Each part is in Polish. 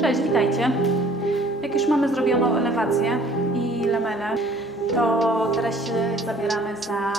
Cześć, witajcie. Jak już mamy zrobioną elewację i lamele, to teraz się zabieramy za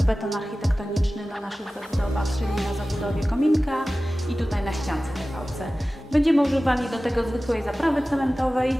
e, beton architektoniczny na naszych zabudowach, czyli na zabudowie kominka i tutaj na ściance TVC. Będziemy używali do tego zwykłej zaprawy cementowej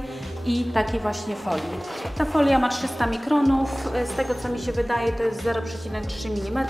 i takiej właśnie folii. Ta folia ma 300 mikronów, z tego co mi się wydaje to jest 0,3 mm.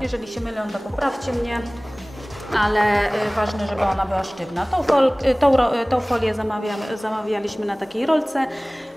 Jeżeli się mylę, to poprawcie mnie ale y, ważne, żeby ona była sztywna. Tą, fol, y, tą, y, tą folię zamawiam, zamawialiśmy na takiej rolce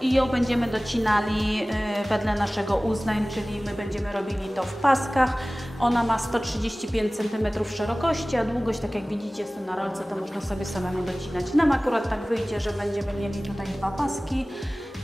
i ją będziemy docinali wedle naszego uznań, czyli my będziemy robili to w paskach. Ona ma 135 cm szerokości, a długość, tak jak widzicie, jest to na rolce, to można sobie samemu docinać. Nam akurat tak wyjdzie, że będziemy mieli tutaj dwa paski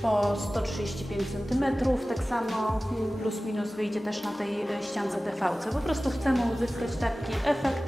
po 135 cm, tak samo plus minus wyjdzie też na tej ściance TVC. Po prostu chcemy uzyskać taki efekt,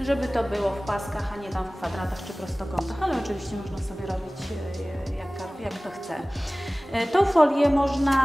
żeby to było w paskach, a nie tam w kwadratach czy prostokątach, ale oczywiście można sobie robić e, jak, jak to chce. E, Tą folię można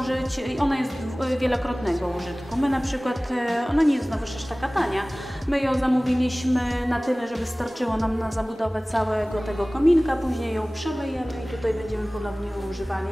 użyć, ona jest w- wielokrotnego użytku. My na przykład, e, ona nie jest znowu aż taka tania, my ją zamówiliśmy na tyle, żeby starczyło nam na zabudowę całego tego kominka, później ją przemyjemy i tutaj będziemy ponownie używali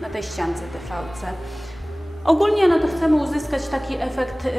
na tej ściance TVC. Ogólnie no to chcemy uzyskać taki efekt y,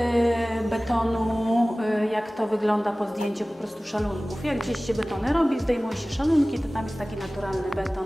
betonu, y, jak to wygląda po zdjęciu po prostu szalunków. Jak gdzieś się betony robi, zdejmuje się szalunki, to tam jest taki naturalny beton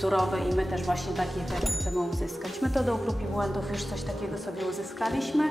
surowy i my też właśnie taki efekt chcemy uzyskać. Metodą prób i błędów już coś takiego sobie uzyskaliśmy.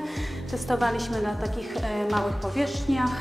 Testowaliśmy na takich y, małych powierzchniach.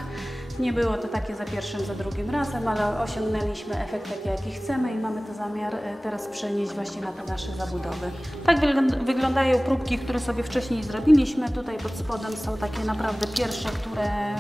Nie było to takie za pierwszym, za drugim razem, ale osiągnęliśmy efekt taki, jaki chcemy i mamy to zamiar e, teraz przenieść właśnie na te nasze zabudowy. Tak wygląd- wyglądają próbki, które sobie wcześniej zrobiliśmy. Tutaj pod spodem są takie naprawdę pierwsze, które e,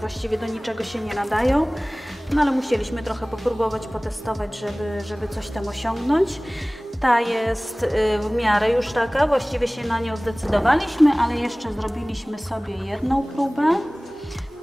właściwie do niczego się nie nadają. No ale musieliśmy trochę popróbować, potestować, żeby, żeby coś tam osiągnąć. Ta jest y, w miarę już taka, właściwie się na nią zdecydowaliśmy, ale jeszcze zrobiliśmy sobie jedną próbę.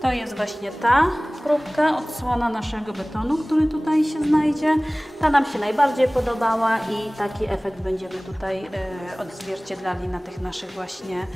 To jest właśnie ta próbka, odsłona naszego betonu, który tutaj się znajdzie. Ta nam się najbardziej podobała i taki efekt będziemy tutaj e, odzwierciedlali na tych naszych właśnie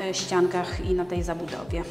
e, ściankach i na tej zabudowie.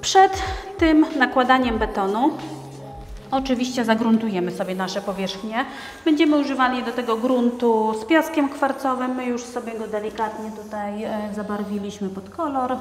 Przed tym nakładaniem betonu Oczywiście zagruntujemy sobie nasze powierzchnie. Będziemy używali do tego gruntu z piaskiem kwarcowym. My już sobie go delikatnie tutaj e, zabarwiliśmy pod kolor.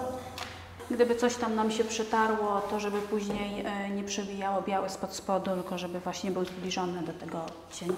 Gdyby coś tam nam się przytarło, to żeby później e, nie przewijało biały spod spodu, tylko żeby właśnie był zbliżony do tego cienia.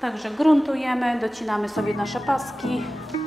Także gruntujemy, docinamy sobie nasze paski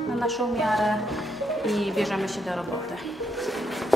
na naszą miarę i bierzemy się do roboty.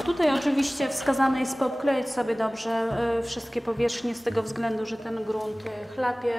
Tutaj oczywiście wskazane jest poobklejać sobie dobrze y, wszystkie powierzchnie z tego względu, że ten grunt y, chlapie,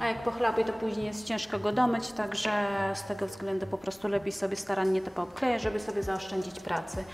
a jak pochlapie to później jest ciężko go domyć, także z tego względu po prostu lepiej sobie starannie to poobklejać, żeby sobie zaoszczędzić pracy.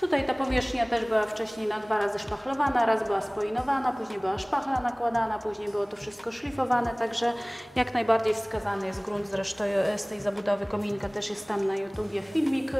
Tutaj ta powierzchnia też była wcześniej na dwa razy szpachlowana, raz była spoinowana, później była szpachla nakładana, później było to wszystko szlifowane, także jak najbardziej wskazany jest grunt, zresztą y, z tej zabudowy kominka też jest tam na YouTubie filmik, y,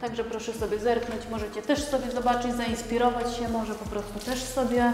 także proszę sobie zerknąć, możecie też sobie zobaczyć, zainspirować się, może po prostu też sobie e,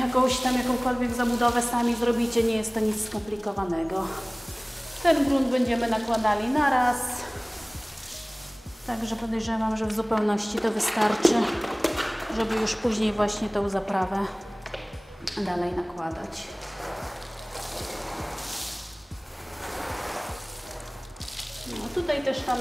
jakąś tam jakąkolwiek zabudowę sami zrobicie, nie jest to nic skomplikowanego. Ten grunt będziemy nakładali na raz, także podejrzewam, że w zupełności to wystarczy, żeby już później właśnie tą zaprawę dalej nakładać. No tutaj też tam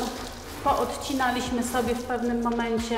poodcinaliśmy sobie w pewnym momencie,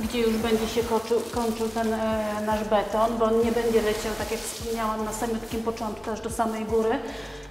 gdzie już będzie się kończył, kończył ten e, nasz beton, bo on nie będzie leciał, tak jak wspomniałam, na samiutkim początku, aż do samej góry.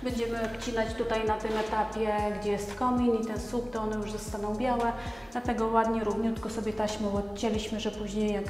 Będziemy odcinać tutaj na tym etapie, gdzie jest komin i ten słup, to one już zostaną białe, dlatego ładnie, równiutko sobie taśmą odcięliśmy, że później jak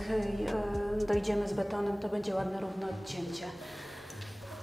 e, dojdziemy z betonem, to będzie ładne, równe odcięcie.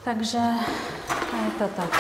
Także e, to tak.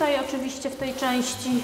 Tutaj oczywiście w tej części,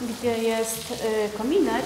gdzie jest y, kominek,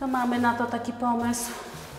to mamy na to taki pomysł.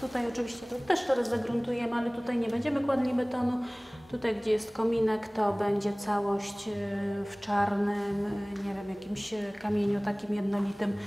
Tutaj oczywiście to też teraz zagruntujemy, ale tutaj nie będziemy kładli betonu. Tutaj, gdzie jest kominek, to będzie całość y, w czarnym, y, nie wiem, jakimś y, kamieniu takim jednolitym,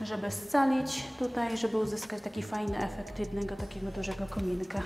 żeby scalić tutaj, żeby uzyskać taki fajny efekt jednego takiego dużego kominka.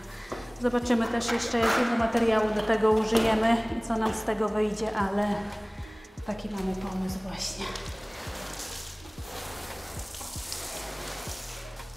Zobaczymy też jeszcze, jakiego materiału do tego użyjemy i co nam z tego wyjdzie, ale taki mamy pomysł właśnie.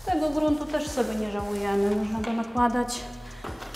Tego gruntu też sobie nie żałujemy. Można go nakładać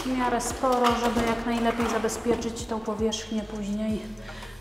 w miarę sporo, żeby jak najlepiej zabezpieczyć tą powierzchnię później,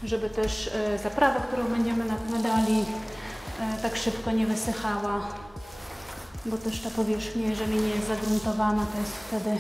żeby też e, zaprawę, którą będziemy nakładali, e, tak szybko nie wysychała. Bo też ta powierzchnia, jeżeli nie jest zagruntowana, to jest wtedy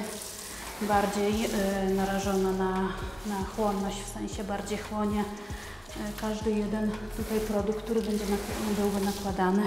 bardziej e, narażona na, na chłonność, w sensie bardziej chłonie każdy jeden tutaj produkt, który będzie byłby nakładany.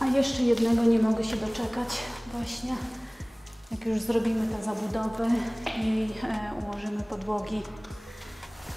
A jeszcze jednego nie mogę się doczekać właśnie, jak już zrobimy te zabudowy i e, ułożymy podłogi,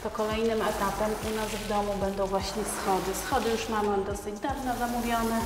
to kolejnym etapem u nas w domu będą właśnie schody. Schody już mamy dosyć dawno zamówione.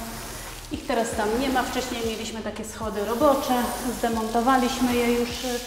Ich teraz tam nie ma. Wcześniej mieliśmy takie schody robocze. Zdemontowaliśmy je już e,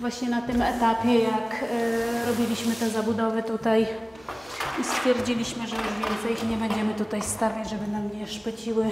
właśnie na tym etapie, jak e, robiliśmy te zabudowy tutaj. I stwierdziliśmy, że już więcej ich nie będziemy tutaj stawiać, żeby nam nie szpeciły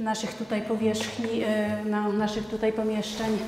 naszych tutaj powierzchni, e, na naszych tutaj pomieszczeń,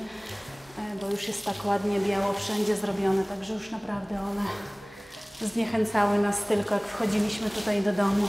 e, bo już jest tak ładnie biało wszędzie zrobione, także już naprawdę one zniechęcały nas tylko, jak wchodziliśmy tutaj do domu.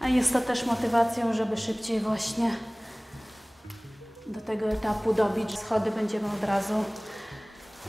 A jest to też motywacją, żeby szybciej właśnie do tego etapu dobić. Schody będziemy od razu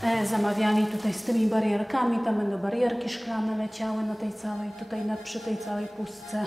e, zamawiali tutaj z tymi barierkami. Tam będą barierki szklane leciały na tej całej, tutaj przy tej całej pustce.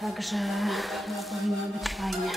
Także no, powinno być fajnie.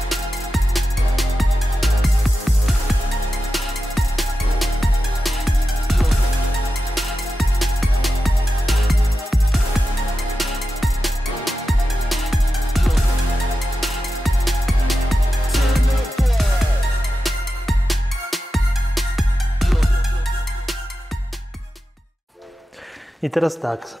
I teraz tak.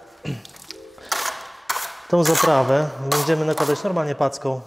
Tą zaprawę będziemy nakładać normalnie packą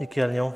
i kielnią.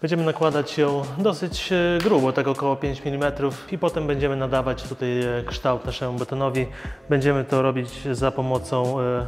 Będziemy nakładać ją dosyć e, grubo, tak około 5 mm i potem będziemy nadawać tutaj e, kształt naszemu betonowi. Będziemy to robić za pomocą e,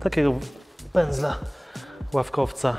takiego pędzla ławkowca.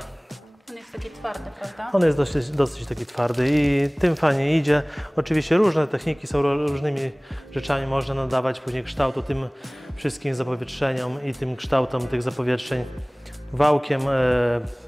Taki twardy, prawda? On jest dosyć, dosyć taki twardy i tym fajnie idzie. Oczywiście różne techniki są różnymi rzeczami można nadawać później kształtu tym wszystkim zapowietrzeniom i tym kształtom tych zapowietrzeń wałkiem, e,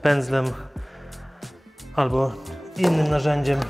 pędzlem albo innym narzędziem.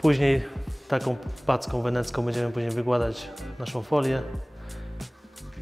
Później taką packą wenecką będziemy później wykładać naszą folię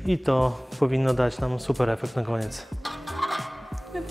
i to powinno dać nam super efekt na koniec.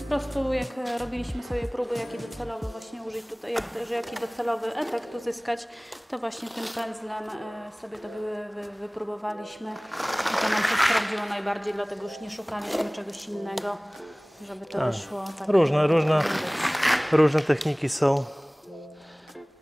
Po prostu jak e, robiliśmy sobie próby, jaki docelowy właśnie użyć tutaj, jak, że jaki docelowy efekt uzyskać, to właśnie tym pędzlem e, sobie to wy, wy, wypróbowaliśmy i to nam się sprawdziło najbardziej, dlatego już nie szukaliśmy czegoś innego, żeby to Tak. wyszło. Tak, Różne, różne. Różne techniki są.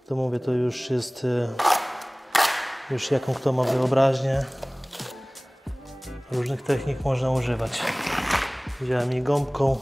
To mówię, to już jest y, już jaką kto ma wyobraźnię. Różnych technik można używać. Wziąłem i gąbką,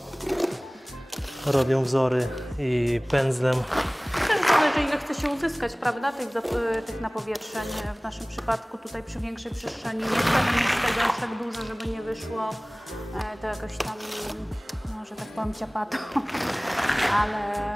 robią wzory i pędzlem. Też zależy ile chce się uzyskać, prawda, tych, zap- y, tych napowietrzeń. W naszym przypadku tutaj przy większej przestrzeni nie chcemy mieć tego aż tak dużo, żeby nie wyszło e, to jakoś tam, no, że tak powiem, ciapato, ale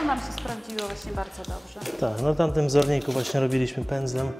to nam się sprawdziło właśnie bardzo dobrze. Tak, na tamtym wzorniku właśnie robiliśmy pędzlem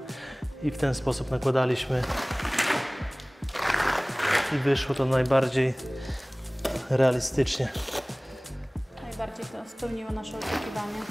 i w ten sposób nakładaliśmy i wyszło to najbardziej realistycznie. Spełniło nasze oczekiwania.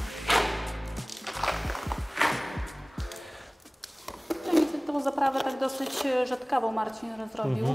No i tą zaprawę tak dosyć e, rzadkawą Marcin rozrobił.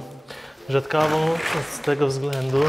Rzadkawą z tego względu,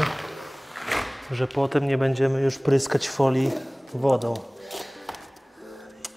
że potem nie będziemy już pryskać folii wodą.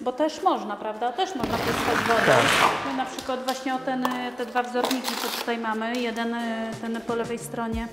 Bo też można, prawda? Też można pryskać wodą. Tak. Na przykład właśnie o ten, y, te dwa wzorniki, co tutaj mamy. Jeden, y, ten po lewej stronie,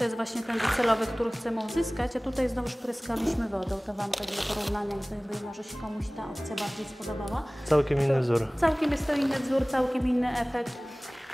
to jest właśnie ten docelowy, który chcemy uzyskać, a tutaj znowuż pryskaliśmy wodą. To Wam takie porównania, gdyby może się komuś ta opcja bardziej spodobała. Całkiem inny wzór. Całkiem jest to inny wzór, całkiem inny efekt.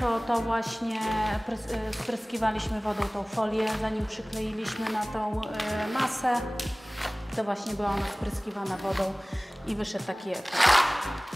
To, to właśnie y, spryskiwaliśmy wodą tą folię, zanim przykleiliśmy na tą y, masę, to właśnie była ona spryskiwana wodą i wyszedł taki efekt.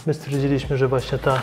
My stwierdziliśmy, że właśnie ta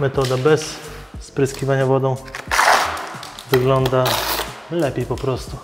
metoda bez spryskiwania wodą wygląda lepiej po prostu.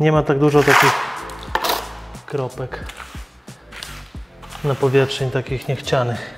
Nie ma tak dużo takich kropek na powierzchni takich niechcianych.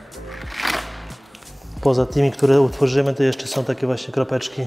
Poza tymi, które utworzymy, to jeszcze są takie właśnie kropeczki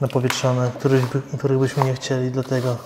napowietrzone, których, których byśmy nie chcieli, dlatego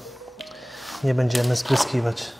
nie będziemy spryskiwać.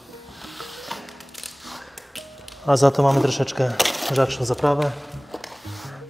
A za to mamy troszeczkę rzadszą zaprawę,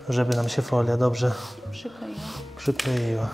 żeby nam się folia dobrze Przykleiłam. Przykleiła.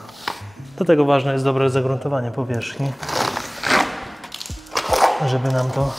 Do tego ważne jest dobre zagruntowanie powierzchni, żeby nam to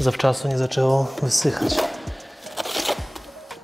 zawczasu nie zaczęło wysychać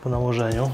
po nałożeniu.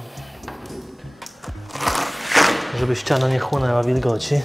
Żeby ściana nie chłonęła wilgoci,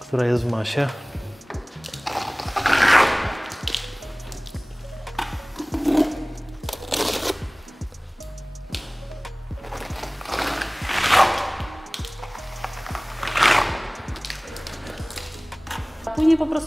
która jest w masie.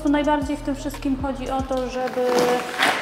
Prostu najbardziej w tym wszystkim chodzi o to, żeby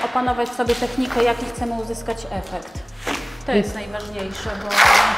opanować sobie technikę, jaki chcemy uzyskać efekt. To jest najważniejsze, bo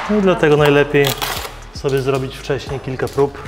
No i dlatego najlepiej sobie zrobić wcześniej kilka prób.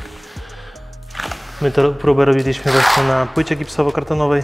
My tę próbę robiliśmy właśnie na płycie gipsowo-kartonowej.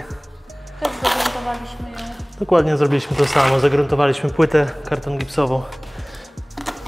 też zagruntowaliśmy ją. Dokładnie zrobiliśmy to samo. Zagruntowaliśmy płytę karton gipsową.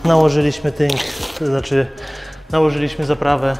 Nałożyliśmy tynk, to znaczy nałożyliśmy zaprawę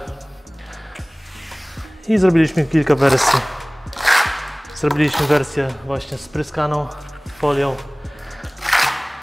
i zrobiliśmy kilka wersji. Zrobiliśmy wersję właśnie spryskaną folią,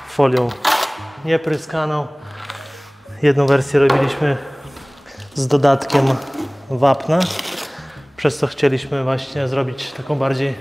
folią niepryskaną. Jedną wersję robiliśmy z dodatkiem wapna, przez co chcieliśmy właśnie zrobić taką bardziej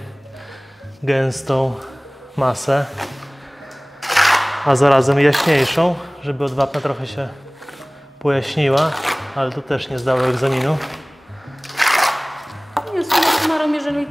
gęstą masę, a zarazem jaśniejszą, żeby od wapna trochę się pojaśniła, ale to też nie zdało egzaminu.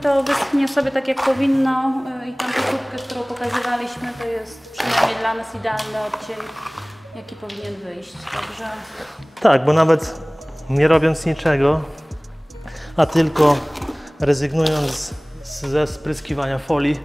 To wyschnie sobie tak jak powinno y, i tamtą próbkę, którą pokazywaliśmy, to jest przynajmniej dla nas idealny odcień, jaki powinien wyjść. Także Tak, bo nawet nie robiąc niczego, a tylko rezygnując z- ze spryskiwania folii,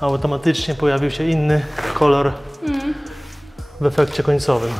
automatycznie pojawił się inny kolor w efekcie końcowym.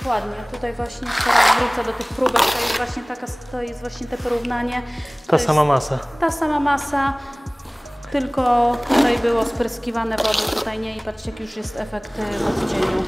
Dokładnie. Tutaj właśnie teraz wrócę do tych próbek. To jest właśnie taka, to jest właśnie te porównanie. Ta sama masa. Ta sama masa, tylko tutaj było spryskiwane wodą, tutaj nie i patrzcie jaki już jest efekt y, odcieniu.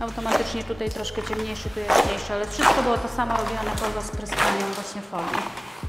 Automatycznie tutaj troszkę ciemniejszy, tu jaśniejszy, ale wszystko było to samo robione poza spryskaniem właśnie folii.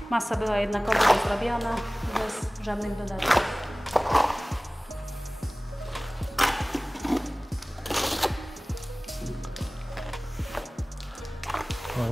Masa była jednakowo zrobiona, bez żadnych dodatków.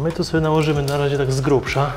My tu sobie nałożymy na razie tak z grubsza.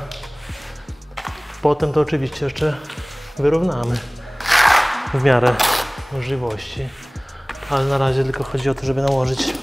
Potem to oczywiście jeszcze wyrównamy w miarę możliwości. Ale na razie tylko chodzi o to, żeby nałożyć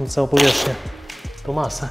na całą powierzchnię tą masę.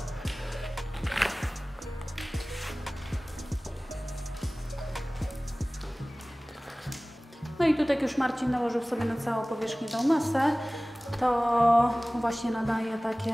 No i tutaj jak już Marcin nałożył sobie na całą powierzchnię tą masę, to właśnie nadaje takie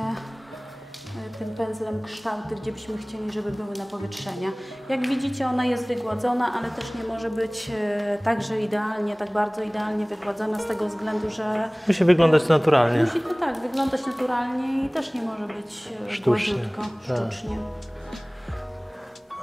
tym pędzlem kształty, gdzie byśmy chcieli, żeby były napowietrzenia. Jak widzicie, ona jest wygładzona, ale też nie może być e, także idealnie, tak bardzo idealnie wygładzona z tego względu, że Musi wyglądać naturalnie. musi to tak wyglądać naturalnie i też nie może być e, Sztucznie, gładziutko, tak. sztucznie.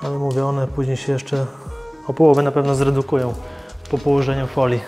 Ale mówię, one później się jeszcze o połowę na pewno zredukują po położeniu folii.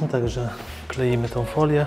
No także kleimy tą folię.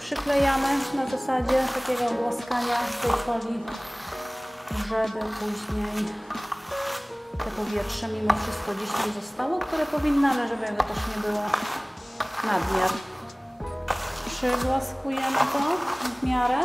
Przyklejamy na zasadzie takiego głaskania tej folii, żeby później to powietrze mimo wszystko gdzieś tam zostało, które powinno, ale żeby jego też nie było nadmiar. Przygłaskujemy to w miarę,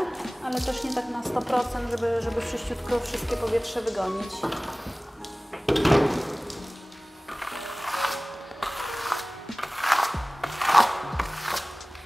ale też nie tak na 100%, żeby, żeby wszyściutko wszystkie powietrze wygonić.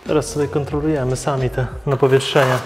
Teraz sobie kontrolujemy sami te napowietrzenia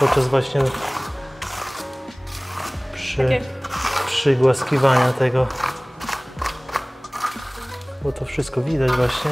podczas właśnie przy, przygłaskiwania tego. Bo to wszystko widać właśnie.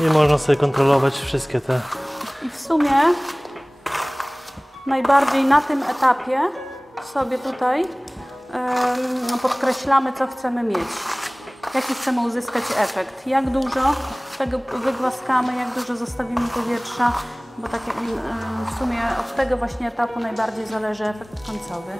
I można sobie kontrolować wszystkie te I w sumie najbardziej na tym etapie sobie tutaj podkreślamy, co chcemy mieć. Jaki chcemy uzyskać efekt. Jak dużo tego wygłaskamy, jak dużo zostawimy powietrza, bo tak em, w sumie od tego właśnie etapu najbardziej zależy efekt końcowy.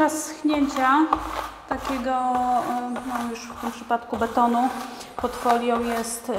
Czas schnięcia takiego, e, no już w tym przypadku betonu pod folią jest e,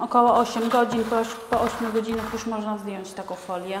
około 8 godzin. Po, oś- po 8 godzinach już można zdjąć taką folię.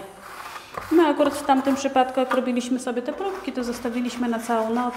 My akurat w tamtym przypadku, jak robiliśmy sobie te próbki, to zostawiliśmy na całą noc.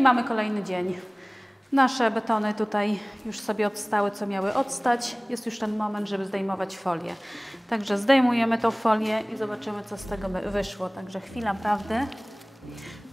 I mamy kolejny dzień. Nasze betony tutaj już sobie odstały, co miały odstać. Jest już ten moment, żeby zdejmować folię. Także zdejmujemy tą folię i zobaczymy, co z tego wyszło. Także chwila prawdy.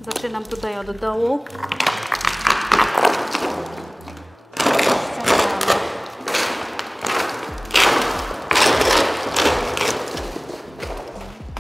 Zaczynam tutaj od dołu.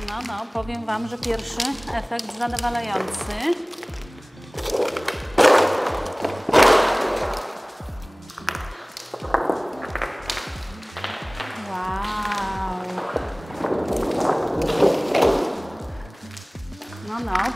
No, no, powiem Wam, że pierwszy efekt zadowalający.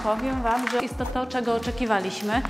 Powiem Wam, że jest to to, czego oczekiwaliśmy.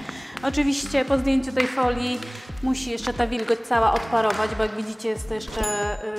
Oczywiście po zdjęciu tej folii musi jeszcze ta wilgoć cała odparować, bo jak widzicie jest to jeszcze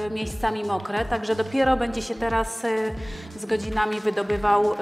y, miejscami mokre, także dopiero będzie się teraz y, z godzinami wydobywał y,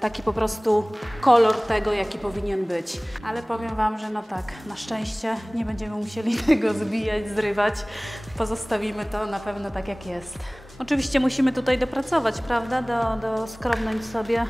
taki po prostu kolor tego, jaki powinien być. Ale powiem Wam, że no tak, na szczęście nie będziemy musieli tego zbijać, zrywać. Pozostawimy to na pewno tak, jak jest. Oczywiście musimy tutaj dopracować, prawda, do, do skrobnąć sobie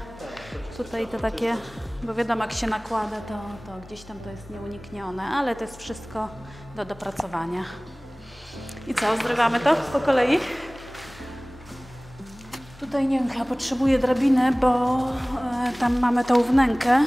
tutaj te takie, bo wiadomo jak się nakłada, to, to gdzieś tam to jest nieuniknione, ale to jest wszystko do dopracowania. I co, zrywamy to po kolei? Tutaj nie wiem, chyba potrzebuję drabiny, bo e, tam mamy tą wnękę.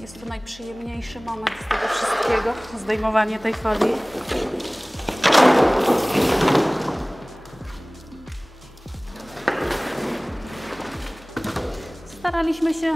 Jest to najprzyjemniejszy moment z tego wszystkiego, zdejmowanie tej folii. Staraliśmy się,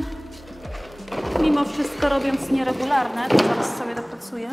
mimo wszystko robiąc nieregularne, to zaraz sobie dopracuję,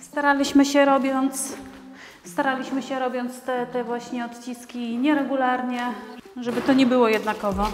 staraliśmy się robiąc, staraliśmy się robiąc te, te właśnie odciski nieregularnie, żeby to nie było jednakowo.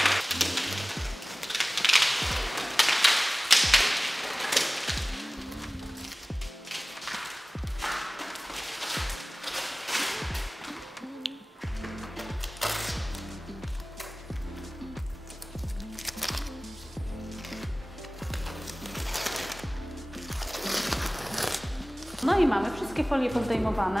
Folie pozdejmowane.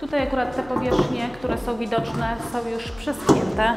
Tutaj akurat te powierzchnie, które są widoczne, są już przeschnięte.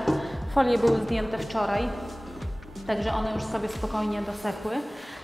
Folie były zdjęte wczoraj, także one już sobie spokojnie dosechły.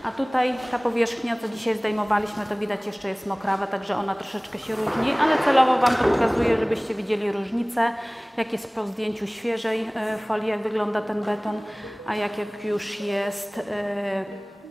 A tutaj ta powierzchnia, co dzisiaj zdejmowaliśmy, to widać jeszcze jest mokrawa, także ona troszeczkę się różni, ale celowo Wam to pokazuję, żebyście widzieli różnicę, jak jest po zdjęciu świeżej e, folii, jak wygląda ten beton, a jak, jak już jest e,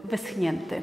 wyschnięty.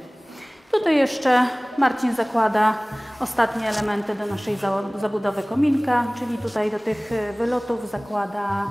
Tutaj jeszcze Marcin zakłada ostatnie elementy do naszej za- zabudowy kominka, czyli tutaj do tych e, wylotów zakłada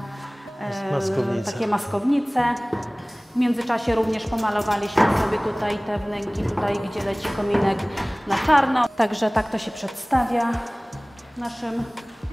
e, Maskownice. takie maskownice. W międzyczasie również pomalowaliśmy sobie tutaj te wnęki, tutaj gdzie leci kominek na czarno. Także tak to się przedstawia. Naszym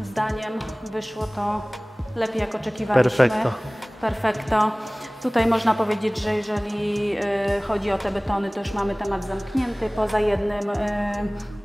zdaniem wyszło to lepiej jak oczekiwaliśmy. Perfekto. Perfekto. Tutaj można powiedzieć, że jeżeli y, chodzi o te betony, to już mamy temat zamknięty. Poza jednym y,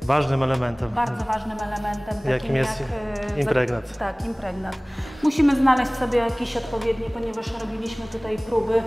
Ważnym elementem. bardzo ważnym elementem, takim Jakim jest jak, y, impregnat. Tak, impregnat. Musimy znaleźć sobie jakiś odpowiedni, ponieważ robiliśmy tutaj próby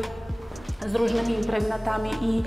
z różnymi impregnatami i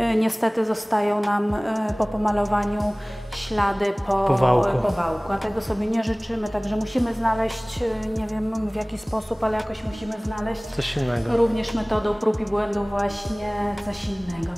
y, niestety zostają nam y, po pomalowaniu ślady po, Po wałku. po wałku, a tego sobie nie życzymy, także musimy znaleźć, y, nie wiem w jaki sposób, ale jakoś musimy znaleźć Coś innego. również metodą prób i błędów właśnie coś innego.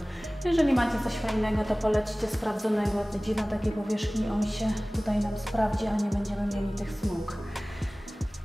Jeżeli macie coś fajnego, to polećcie sprawdzonego, gdzie na takiej powierzchni on się tutaj nam sprawdzi, a nie będziemy mieli tych smug.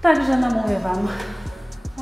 Także no mówię Wam,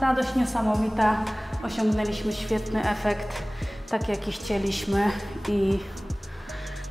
radość niesamowita, osiągnęliśmy świetny efekt, tak jaki chcieliśmy i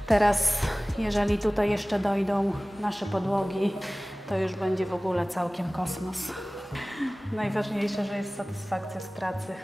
teraz jeżeli tutaj jeszcze dojdą nasze podłogi, to już będzie w ogóle całkiem kosmos. Najważniejsze, że jest satysfakcja z pracy.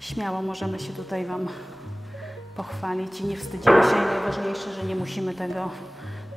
Śmiało możemy się tutaj Wam pochwalić i nie wstydzimy się. I najważniejsze, że nie musimy tego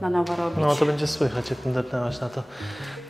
na nowo robić. No to będzie słychać, jak tym depnęłaś na to.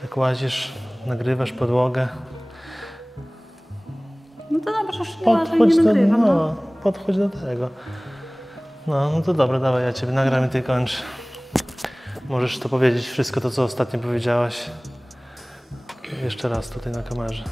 Tak łazisz, nagrywasz podłogę. To dobrze, już nie ma, że Podchodź nie do, nagrywam. No. no, podchodź do tego. No, no to dobra, dawaj, ja Ciebie nagram i Ty kończ. Możesz to powiedzieć wszystko to, co ostatnio powiedziałaś. Jeszcze raz tutaj na kamerze.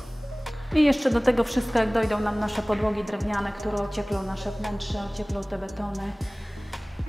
I jeszcze do tego wszystko, jak dojdą nam nasze podłogi drewniane, które ocieplą nasze wnętrze, ocieplą te betony.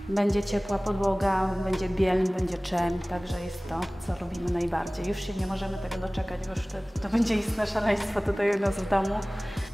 Będzie ciepła podłoga, będzie bieln, będzie czem, także jest to, co robimy najbardziej. Już się nie możemy tego doczekać, bo już to, to będzie istne szaleństwo tutaj u nas w domu.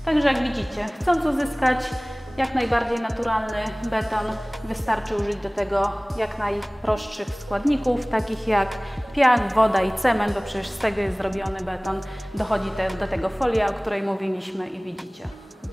Także jak widzicie, chcąc uzyskać jak najbardziej naturalny beton, wystarczy użyć do tego jak najprostszych składników, takich jak piach, woda i cement, bo przecież z tego jest zrobiony beton. Dochodzi te, do tego folia, o której mówiliśmy i widzicie,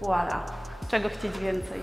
voila, czego chcieć więcej.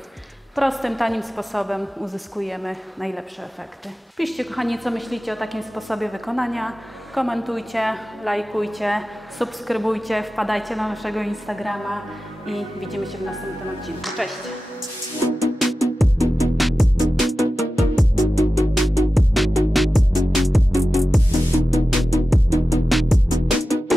Prostym, tanim sposobem uzyskujemy najlepsze efekty. Piszcie, kochani, co myślicie o takim sposobie wykonania. Komentujcie, lajkujcie, subskrybujcie, wpadajcie na naszego Instagrama i widzimy się w następnym odcinku. Cześć!